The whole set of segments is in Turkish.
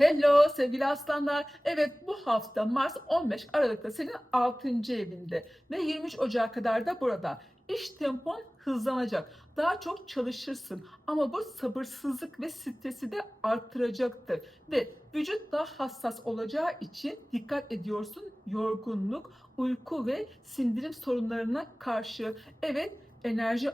Hello sevgili aslanlar. Evet bu hafta Mars 15 Aralık'ta senin 6. evinde ve 23 Ocak'a kadar da burada. İş tempon hızlanacak. Daha çok çalışırsın ama bu sabırsızlık ve stresi de arttıracaktır. Ve vücut daha hassas olacağı için dikkat ediyorsun yorgunluk, uyku ve sindirim sorunlarına karşı. Evet enerji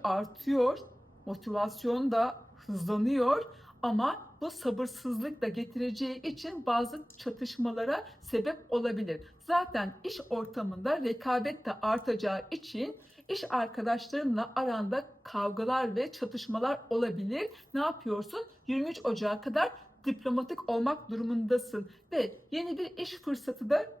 artıyor, motivasyon da hızlanıyor ama bu sabırsızlık da getireceği için bazı çatışmalara sebep olabilir. Zaten iş ortamında rekabet de artacağı için iş arkadaşlarınla aranda kavgalar ve çatışmalar olabilir. Ne yapıyorsun? 23 Ocağı kadar diplomatik olmak durumundasın ve yeni bir iş fırsatı da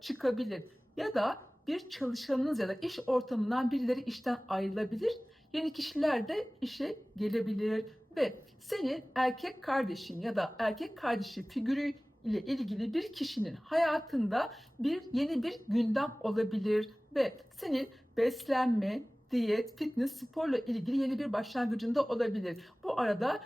çıkabilir. Ya da bir çalışanınız ya da iş ortamından birileri işten ayrılabilir. Yeni kişiler de işe gelebilir ve senin erkek kardeşin ya da erkek kardeşi figürü ile ilgili bir kişinin hayatında bir yeni bir gündem olabilir ve senin beslenme, diyet, fitness, sporla ilgili yeni bir başlangıcında olabilir. Bu arada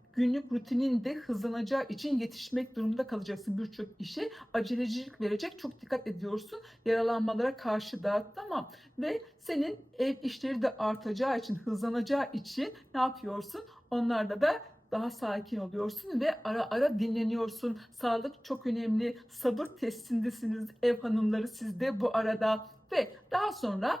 günlük rutinin de hızlanacağı için yetişmek durumunda kalacaksın birçok işe. Acelecilik verecek. Çok dikkat ediyorsun. Yaralanmalara karşı da tamam. Ve senin ev işleri de artacağı için, hızlanacağı için ne yapıyorsun? Onlarda da daha sakin oluyorsun ve ara ara dinleniyorsun. Sağlık çok önemli. Sabır testindesiniz ev hanımları sizde bu arada. Ve daha sonra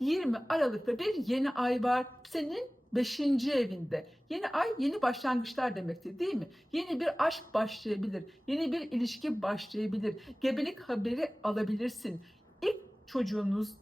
20 Aralık'ta bir yeni ay var. Senin 5. evinde. Yeni ay yeni başlangıçlar demektir değil mi? Yeni bir aşk başlayabilir. Yeni bir ilişki başlayabilir. Gebelik haberi alabilirsin. İlk çocuğunuz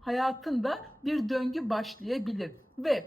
hayatında bir döngü başlayabilir. Ve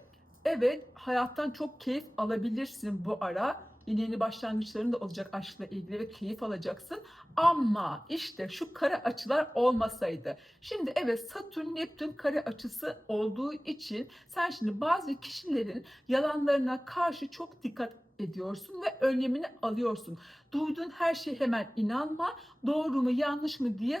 evet hayattan çok keyif alabilirsin bu ara. Yeni yeni başlangıçların da olacak aşkla ilgili ve keyif alacaksın. Ama işte şu kare açılar olmasaydı. Şimdi evet Satürn Neptün kare açısı olduğu için sen şimdi bazı kişilerin yalanlarına karşı çok dikkat ediyorsun ve önlemini alıyorsun. Duyduğun her şeye hemen inanma. Doğru mu yanlış mı diye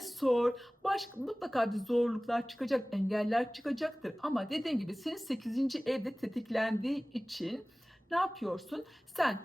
sor. Başka mutlaka bir zorluklar çıkacak, engeller çıkacaktır. Ama dediğim gibi senin 8. evde tetiklendiği için ne yapıyorsun? Sen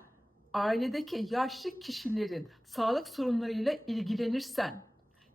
ailedeki yaşlı kişilerin sağlık sorunlarıyla ilgilenirsen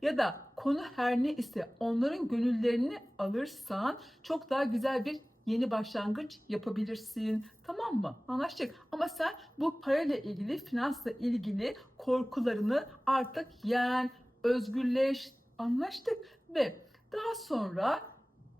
ya da konu her ne ise onların gönüllerini alırsan çok daha güzel bir yeni başlangıç yapabilirsin. Tamam mı? Anlaştık. Ama sen bu parayla ilgili, finansla ilgili korkularını artık yen, özgürleş. Anlaştık. Ve daha sonra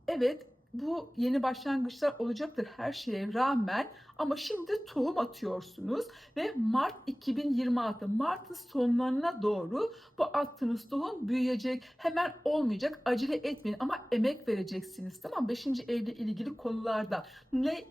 evet bu yeni başlangıçlar olacaktır her şeye rağmen ama şimdi tohum atıyorsunuz ve Mart 2026 Mart'ın sonlarına doğru bu attığınız tohum büyüyecek. Hemen olmayacak. Acele etmeyin ama emek vereceksiniz. Tamam 5. evle ilgili konularda ne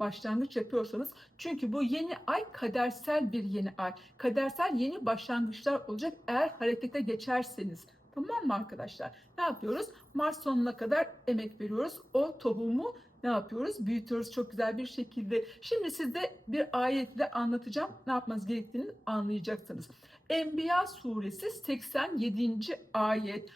başlangıç yapıyorsanız çünkü bu yeni ay kadersel bir yeni ay. Kadersel yeni başlangıçlar olacak eğer harekete geçerseniz. Tamam mı arkadaşlar? Ne yapıyoruz? Mart sonuna kadar emek veriyoruz. O tohumu ne yapıyoruz? Büyütüyoruz çok güzel bir şekilde. Şimdi size bir ayetle anlatacağım. Ne yapmanız gerektiğini anlayacaksınız. Enbiya suresi 87. ayet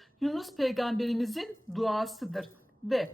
Yunus peygamberimizin duasıdır ve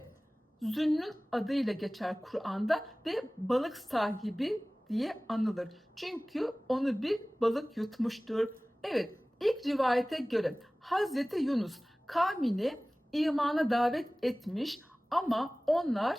Zünnün adıyla geçer Kur'an'da ve balık sahibi diye anılır. Çünkü onu bir balık yutmuştur. Evet, ilk rivayete göre Hazreti Yunus kavmini imana davet etmiş ama onlar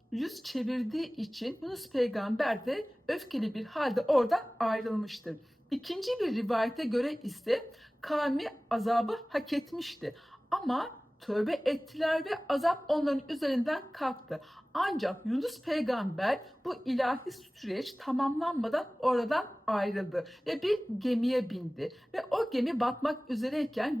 yüz çevirdiği için Yunus peygamber de öfkeli bir halde orada ayrılmıştır. İkinci bir rivayete göre ise kavmi azabı hak etmişti. Ama tövbe ettiler ve azap onların üzerinden kalktı. Ancak Yunus peygamber bu ilahi süreç tamamlanmadan oradan ayrıldı ve bir gemiye bindi. Ve o gemi batmak üzereyken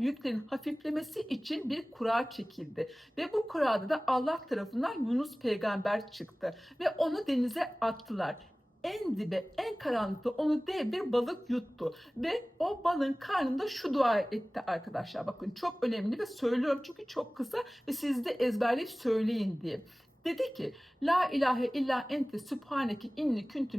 yüklerin hafiflemesi için bir kura çekildi. Ve bu kurada da Allah tarafından Yunus peygamber çıktı ve onu denize attılar en dibe, en karanlıkta onu dev bir balık yuttu. Ve o balığın karnında şu dua etti arkadaşlar. Bakın çok önemli ve söylüyorum çünkü çok kısa ve siz de ezberleyip söyleyin diye. Dedi ki La ilahe illa ente sübhaneke inni küntü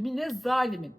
mine zalimin.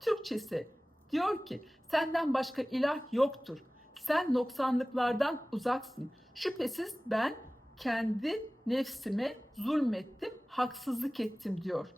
Türkçesi diyor ki senden başka ilah yoktur. Sen noksanlıklardan uzaksın. Şüphesiz ben kendi nefsime zulmettim, haksızlık ettim diyor.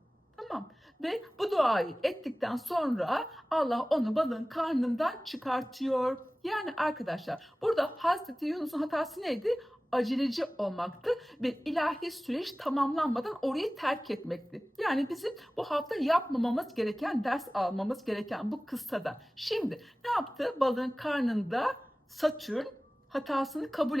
Tamam. Ve bu duayı ettikten sonra Allah onu balığın karnından çıkartıyor. Yani arkadaşlar burada Hazreti Yunus'un hatası neydi? Aceleci olmaktı ve ilahi süreç tamamlanmadan orayı terk etmekti. Yani bizim bu hafta yapmamamız gereken, ders almamız gereken bu kıssada. Şimdi ne yaptı? Balığın karnında Satürn hatasını kabul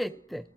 etti.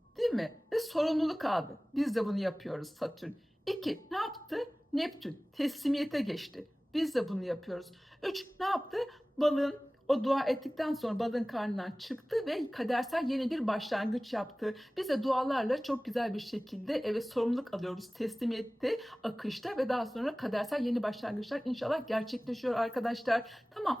Değil mi? Ve sorumluluk aldı. Biz de bunu yapıyoruz Satürn. İki, ne yaptı? Neptün teslimiyete geçti. Biz de bunu yapıyoruz. Üç, ne yaptı? Balığın o dua ettikten sonra balığın karnından çıktı ve kadersel yeni bir başlangıç yaptı. Biz de dualarla çok güzel bir şekilde evet sorumluluk alıyoruz teslimiyette, akışta ve daha sonra kadersel yeni başlangıçlar inşallah gerçekleşiyor arkadaşlar. Tamam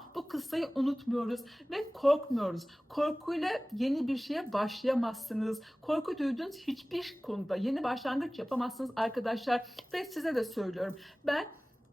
bu kıssayı unutmuyoruz ve korkmuyoruz. Korkuyla yeni bir şeye başlayamazsınız. Korku duyduğunuz hiçbir konuda yeni başlangıç yapamazsınız arkadaşlar. Ve size de söylüyorum. Ben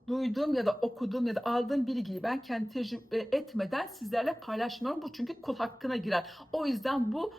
duyduğum ya da okuduğum ya da aldığım bilgiyi ben kendi tecrübe etmeden sizlerle paylaşmıyorum. Bu çünkü kul hakkına girer. O yüzden bu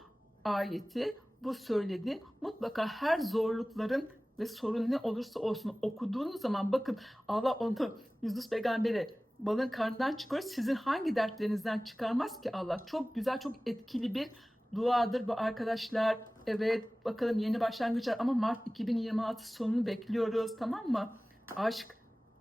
ayeti, bu söylediğim mutlaka her zorlukların ve sorun ne olursa olsun okuduğunuz zaman bakın Allah onu Yunus peygamberi balın karnından çıkıyor. Sizin hangi dertlerinizden çıkarmaz ki Allah? Çok güzel, çok etkili bir duadır bu arkadaşlar. Evet, bakalım yeni başlangıçlar ama Mart 2026 sonunu bekliyoruz, tamam mı? Aşk,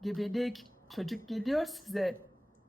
gebelik, çocuk geliyor size.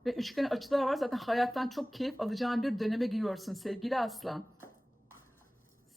Ve üçgen açılar var. Zaten hayattan çok keyif alacağın bir döneme giriyorsun sevgili aslan.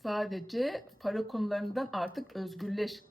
Sadece para konularından artık özgürleş.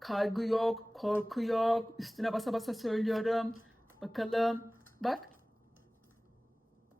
Kaygı yok, korku yok. Üstüne basa basa söylüyorum. Bakalım. Bak.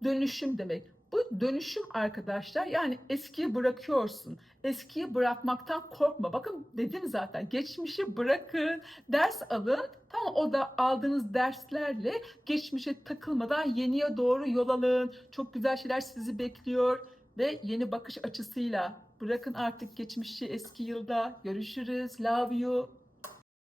Dönüşüm demek. Bu dönüşüm arkadaşlar yani eskiyi bırakıyorsun. Eskiyi bırakmaktan korkma. Bakın dedim zaten geçmişi bırakın, ders alın. Tamam o da aldığınız derslerle geçmişe takılmadan yeniye doğru yol alın. Çok güzel şeyler sizi bekliyor ve yeni bakış açısıyla bırakın artık geçmişi eski yılda. Görüşürüz. Love you.